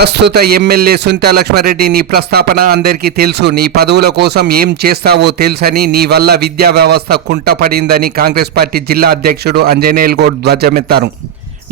ప్రస్తుత ఎమ్మెల్యే సునీతా లక్ష్మారెడ్డి నీ ప్రస్తాపన అందరికీ తెలుసు. నీ పదవుల కోసం ఏం చేస్తావో తెలుసని నీ వల్ల విద్యా వ్యవస్థ కుంటపడిందని కాంగ్రెస్ పార్టీ జిల్లా అధ్యక్షుడు అంజనేయుల్ గౌడ్ ధ్వజమెత్తారు.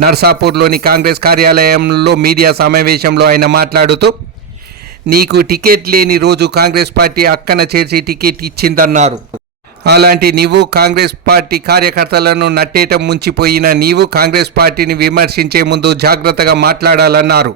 నర్సాపూర్లోని కాంగ్రెస్ కార్యాలయంలో మీడియా సమావేశంలో ఆయన మాట్లాడుతూ నీకు టికెట్ లేని రోజు కాంగ్రెస్ పార్టీ అక్కన చేర్చి టికెట్ ఇచ్చిందన్నారు. అలాంటి నీవు కాంగ్రెస్ పార్టీ కార్యకర్తలను నట్టేటం ముంచిపోయిన నీవు కాంగ్రెస్ పార్టీని విమర్శించే ముందు జాగ్రత్తగా మాట్లాడాలన్నారు.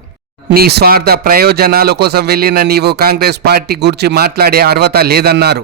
నీ స్వార్థ ప్రయోజనాల కోసం వెళ్ళిన నీవు కాంగ్రెస్ పార్టీ గురించి మాట్లాడే అర్హత లేదన్నారు.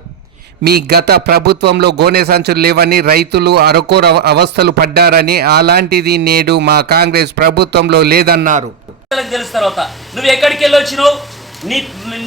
మీ గత ప్రభుత్వంలో గోనె సంచులు లేవని రైతులు అరకోర అవస్థలు పడ్డారని అలాంటిది నేడు మా కాంగ్రెస్ ప్రభుత్వంలో లేదన్నారు. తెలుసు తర్వాత నువ్వు ఎక్కడికి వెళ్ళొచ్చినావు? నీ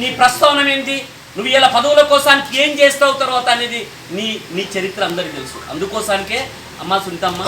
నీ ప్రస్తావన ఏంటి? నువ్వు ఇలా పదవుల కోసానికి ఏం చేస్తావు తర్వాత అనేది నీ నీ చరిత్ర అందరికీ తెలుసు. అందుకోసానికే అమ్మ సునీతమ్మ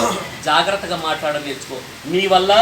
జాగ్రత్తగా మాట్లాడడం నేర్చుకో. నీ వల్ల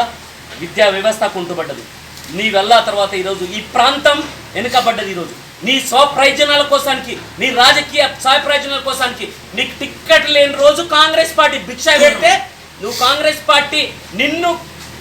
విద్యా వ్యవస్థ కుంటుపడ్డది. నీ వెళ్ళా తర్వాత ఈరోజు ఈ ప్రాంతం వెనుకబడ్డది ఈరోజు. నీ స్వప్రయోజనాల కోసానికి నీ రాజకీయ స్వప్రయోజనాల కోసానికి నీకు టిక్కెట్ లేని రోజు కాంగ్రెస్ పార్టీ భిక్ష పెడితే నువ్వు కాంగ్రెస్ పార్టీ నిన్ను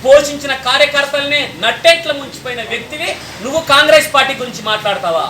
పోషించిన కార్యకర్తలనే నట్టేట్ల ముంచిపోయిన వ్యక్తివి నువ్వు కాంగ్రెస్ పార్టీ గురించి మాట్లాడతావా?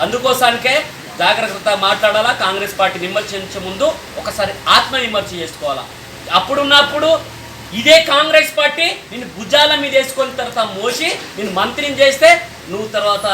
అందుకోసానికే జాగ్రత్తగా మాట్లాడాలా కాంగ్రెస్ పార్టీ విమర్శించే ముందు ఒకసారి ఆత్మ విమర్శ చేసుకోవాలా. అప్పుడున్నప్పుడు ఇదే కాంగ్రెస్ పార్టీ నేను భుజాల మీద వేసుకొని తర్వాత మోసి నేను మంత్రిని చేస్తే నువ్వు తర్వాత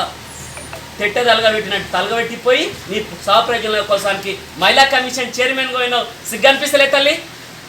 తెట్ట తలగబెట్టినట్టు తలగబెట్టిపోయి నీ సహప్రజల కోసానికి మహిళా కమిషన్ చైర్మన్ పోయినావు సిగ్గు అనిపిస్తలే తల్లి?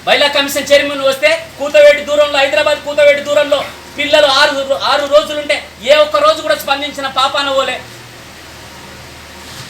మహిళా కమిషన్ చైర్మన్ వస్తే కూతవేటి దూరంలో హైదరాబాద్ కూతవేటి దూరంలో పిల్లలు ఆరు ఆరు రోజులుంటే ఏ ఒక్క రోజు కూడా స్పందించిన పాపాన పోలే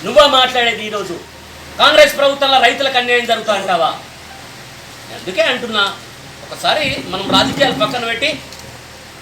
నువ్వా మాట్లాడేది ఈరోజు? కాంగ్రెస్ ప్రభుత్వంలో రైతులకు అన్యాయం జరుగుతా అంటావా? అందుకే అంటున్నా. ఒకసారి మనం రాజకీయాలు పక్కన పెట్టి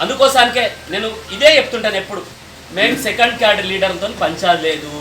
అందుకోసానికే నేను ఇదే చెప్తుంటాను ఎప్పుడు. మేము సెకండ్ క్యాడర్ లీడర్తో పంచాలేదు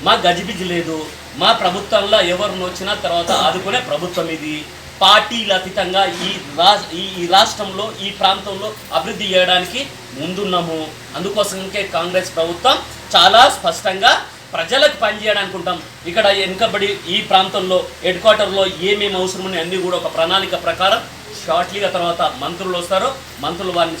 మా గజిబిజి లేదు మా ప్రభుత్వంలో ఎవరిని వచ్చినా తర్వాత ఆదుకునే ప్రభుత్వం ఇది. పార్టీల అతీతంగా ఈ రా ఈ ఈ రాష్ట్రంలో ఈ ప్రాంతంలో అభివృద్ధి చేయడానికి ముందున్నాము. అందుకోసంకే కాంగ్రెస్ ప్రభుత్వం చాలా స్పష్టంగా ప్రజలకు పనిచేయడానికి ఉంటాం. ఇక్కడ వెనుకబడి ఈ ప్రాంతంలో హెడ్ క్వార్టర్లో ఏమేమి అవసరమని అన్నీ కూడా ఒక ప్రణాళిక ప్రకారం షార్ట్లీగా తర్వాత మంత్రులు వస్తారు. మంత్రులు వారిని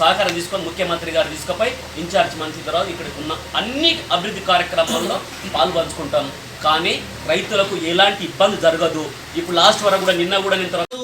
సహకారం తీసుకొని ముఖ్యమంత్రి గారు తీసుకుపోయి ఇన్ఛార్జ్ మంత్రి తర్వాత ఇక్కడికి ఉన్న అన్ని అభివృద్ధి కార్యక్రమాల్లో పాల్పంచుకుంటాం. కానీ రైతులకు ఎలాంటి ఇబ్బంది జరగదు. ఇప్పుడు లాస్ట్ వరకు కూడా నిన్న కూడా నేను తర్వాత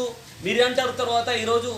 మీరు అంటారు తర్వాత ఈరోజు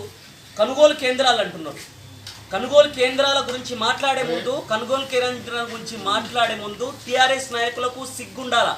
కొనుగోలు కేంద్రాలు అంటున్నారు. కొనుగోలు కేంద్రాల గురించి మాట్లాడే ముందు కొనుగోలు కేంద్రాల గురించి మాట్లాడే ముందు టీఆర్ఎస్ నాయకులకు సిగ్గుండాల?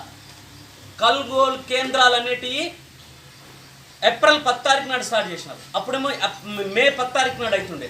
కొనుగోలు కేంద్రాలు అనేటివి ఏప్రిల్ పది తారీఖు నాడు స్టార్ట్ చేసినారు. అప్పుడేమో మే పది తారీఖు నాడు అవుతుండే.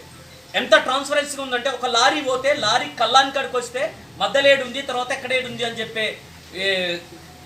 ఎంత ట్రాన్స్పరెన్సీగా ఉందంటే ఒక లారీ పోతే లారీ కల్లాని కాడికి వస్తే మద్దలేడు ఉంది తర్వాత ఎక్కడేడు ఉంది అని చెప్పే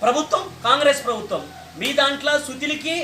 ప్రభుత్వం కాంగ్రెస్ ప్రభుత్వం మీ దాంట్లో సుతిలికి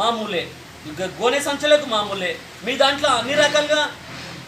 మామూలే గోనె సంచులకు మామూలే మీ దాంట్లో అన్ని రకాలుగా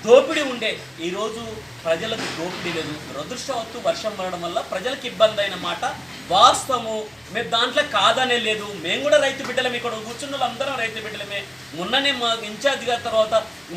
దోపిడీ ఉండే ఈరోజు ప్రజలకు దోపిడీ లేదు. దురదృష్టవత్తు వర్షం పడడం వల్ల ప్రజలకు ఇబ్బంది అయిన మాట వాస్తవము. మేము దాంట్లో కాదనే లేదు. మేము కూడా రైతు బిడ్డలమే. ఇక్కడ కూర్చున్న వాళ్ళందరం రైతు బిడ్డలమే. మొన్ననే మా ఇన్ఛార్జ్ గారి తర్వాత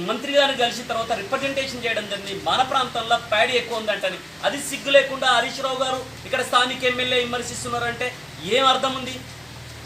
మంత్రి గారిని కలిసిన తర్వాత రిప్రజెంటేషన్ చేయడం జరిగింది. మన ప్రాంతంలో ప్యాడీ ఎక్కువ ఉందంటని. అది సిగ్గు లేకుండా హరీష్ రావు గారు ఇక్కడ స్థానిక ఎమ్మెల్యే విమర్శిస్తున్నారంటే ఏం అర్థం ఉంది?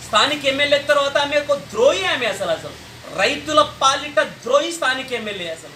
స్థానిక ఎమ్మెల్యే తర్వాత ఆమె ఒక ద్రోహి ఆమె అసలు అసలు. రైతుల పాలిట ద్రోహి స్థానిక ఎమ్మెల్యే అసలు.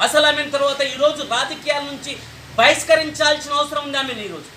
అసలు ఆమె తర్వాత ఈరోజు రాజకీయాల నుంచి బహిష్కరించాల్సిన అవసరం ఉంది ఆమెను ఈరోజు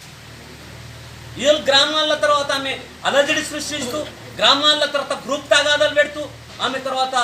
ఈరోజు గ్రామాల తర్వాత ఆమె అలజడి సృష్టిస్తూ గ్రామాల తర్వాత గ్రూప్ తగాదాలు పెడుతూ ఆమె తర్వాత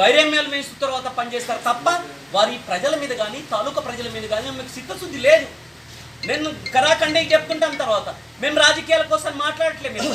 వైరమ్యాలు వేస్తూ తర్వాత పనిచేస్తారు తప్ప వారి ప్రజల మీద కానీ తాలూకా ప్రజల మీద కానీ ఆమెకు సిద్ధశుద్ధి లేదు. మేము కరాఖండే చెప్తుంటాం తర్వాత. మేము రాజకీయాల కోసం మాట్లాడట్లేదు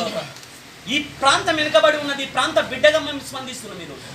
ఈ ప్రాంతం వెనుకబడి ఉన్నది ఈ ప్రాంత బిడ్డగా మేము స్పందిస్తున్నాం ఈరోజు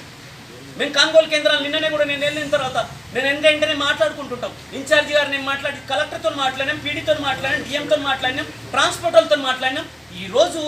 మేము కొనుగోలు కేంద్రాలు నిన్ననే కూడా నేను వెళ్ళిన తర్వాత నేను ఎంత వెంటనే మాట్లాడుకుంటుంటాం. ఇన్ఛార్జి గారు నేను మాట్లాడి కలెక్టర్తో మాట్లాడినాం పీడీతో మాట్లాడినాం డిఎంతో మాట్లాడినాం ట్రాన్స్పోర్ట్ మాట్లాడినాం. ఈరోజు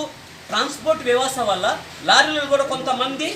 ట్రాన్స్పోర్ట్ వ్యవస్థ వల్ల లారీలు కూడా కొంతమంది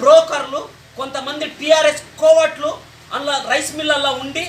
బ్రోకర్లు కొంతమంది టీఆర్ఎస్ కోవట్లు అందులో రైస్ మిల్లల్లో ఉండి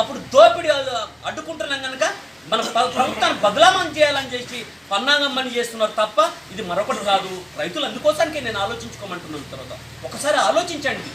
అప్పుడు దోపిడీ అడ్డుకుంటున్నాం కనుక మన ప్రభుత్వాన్ని బదలామం చేయాలని చేసి పన్నాగం పని చేస్తున్నారు తప్ప ఇది మరొకటి కాదు. రైతులు అందుకోసానికి నేను ఆలోచించుకోమంటున్నాను తర్వాత. ఒకసారి ఆలోచించండి.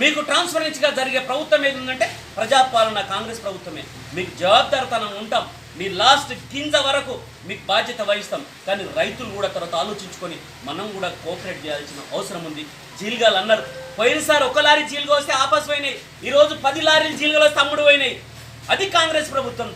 మీకు ట్రాన్స్పరెన్సీగా జరిగే ప్రభుత్వం ఏది ఉందంటే ప్రజాపాలన కాంగ్రెస్ ప్రభుత్వమే. మీకు జవాబుదారితనం ఉంటాం. మీ లాస్ట్ కింద వరకు మీకు బాధ్యత వహిస్తాం. కానీ రైతులు కూడా తర్వాత ఆలోచించుకొని మనం కూడా కోఆపరేట్ చేయాల్సిన అవసరం ఉంది. జీల్గాలు అన్నారు. పోయినసారి ఒక లారీ జీలుగా వస్తే ఆపస్ పోయినాయి. ఈరోజు పది లారీలు జీలుగలు వస్తే అమ్ముడు పోయినాయి. అది కాంగ్రెస్ ప్రభుత్వం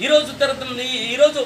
ఈరోజు తరగతులు ఈ- ఈరోజు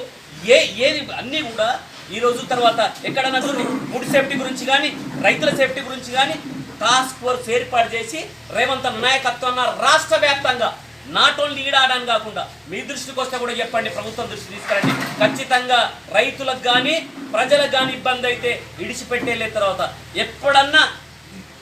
ఏ ఏది అన్నీ కూడా ఈ రోజు తర్వాత ఎక్కడన్నా చూడండి ఫుడ్ సేఫ్టీ గురించి కానీ రైతుల సేఫ్టీ గురించి కానీ టాస్క్ ఫోర్స్ ఏర్పాటు చేసి రేవంత్ నాయకత్వాన్ని రాష్ట్ర వ్యాప్తంగా నాట్ ఓన్లీ ఈడాడని కాకుండా మీ దృష్టికి వస్తే కూడా చెప్పండి ప్రభుత్వం దృష్టి తీసుకురండి. ఖచ్చితంగా రైతులకు కానీ ప్రజలకు కానీ ఇబ్బంది అయితే ఇడిచిపెట్టేలే తర్వాత. ఎప్పుడన్నా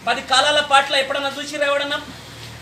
పది కాలాల పాటలో ఎప్పుడన్నా చూసి ఎవడన్నా?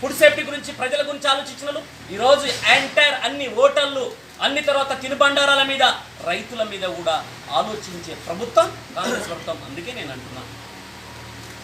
ఫుడ్ సేఫ్టీ గురించి ప్రజల గురించి ఆలోచించిన ఈరోజు ఎంటైర్ అన్ని హోటళ్ళు అన్ని తర్వాత తినుబండారాల మీద రైతుల మీద కూడా ఆలోచించే ప్రభుత్వం కాంగ్రెస్ ప్రభుత్వం. అందుకే నేను అంటున్నా.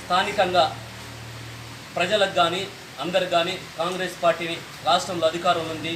స్థానికంగా ప్రజలకు కానీ అందరికి కానీ కాంగ్రెస్ పార్టీని రాష్ట్రంలో అధికారం ఉంది.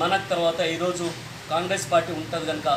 మనకు తర్వాత ఈరోజు కాంగ్రెస్ పార్టీ ఉంటుంది కనుక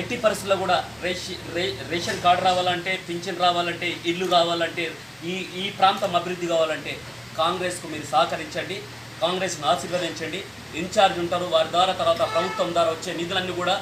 ఎట్టి పరిస్థితుల్లో కూడా రేషి రే రేషన్ కార్డు రావాలంటే పింఛన్ రావాలంటే ఇల్లు రావాలంటే ఈ ఈ ప్రాంతం అభివృద్ధి కావాలంటే కాంగ్రెస్కు మీరు సహకరించండి కాంగ్రెస్ను ఆశీర్వదించండి. ఇన్ఛార్జ్ ఉంటారు వారి ద్వారా తర్వాత ప్రభుత్వం ద్వారా వచ్చే నిధులన్నీ కూడా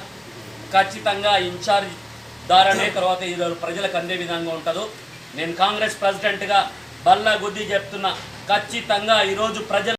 ఖచ్చితంగా ఇన్ఛార్జ్ ద్వారానే తర్వాత ఈరోజు ప్రజలకు అందే విధంగా ఉంటుందో. నేను కాంగ్రెస్ ప్రెసిడెంట్గా బల్లా గుద్ది చెప్తున్నా ఖచ్చితంగా ఈరోజు ప్రజలు